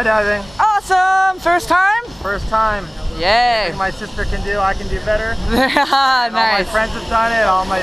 skydiving. Awesome! First time? First time. Yay! My sister can do, I can do better. nice. All my friends have done it. All my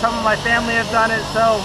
some of my family have done it. So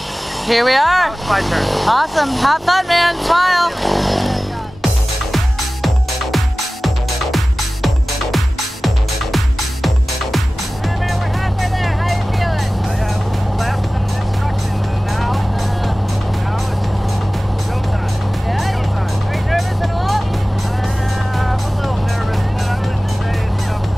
here we are. It's my turn. Awesome. Have fun, man. Smile.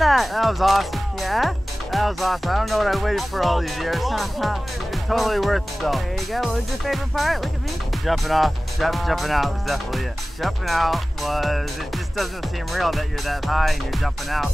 That? That was awesome. Yeah? That was awesome. I don't know what I waited for all these years. Totally worth it though. There you go. What was your favorite part? Look at me. Jumping off, jump, jumping out was definitely it. Jumping out was, it just doesn't seem real that you're that high and you're jumping out.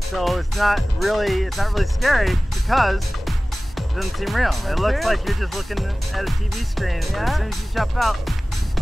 So it's not really, it's not really scary because it doesn't seem real. That's it looks true. like you're just looking at a TV screen. Yeah. As soon as you jump out,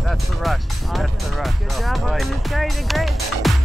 that's the rush. Awesome. That's the rush. Good so, job. Welcome like Scary. You did great.